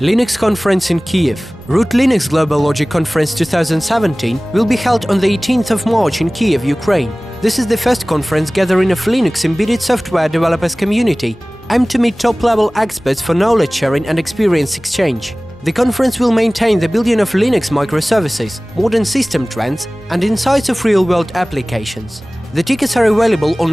Linux Conference in Kiev. Root Linux Global Logic Conference 2017 will be held on the 18th of March in Kiev, Ukraine. This is the first conference gathering of Linux embedded software developers community, aimed to meet top-level experts for knowledge sharing and experience exchange. The conference will maintain the building of Linux microservices, modern system trends, and insights of real-world applications. The tickets are available on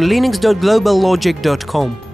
linux.globallogic.com.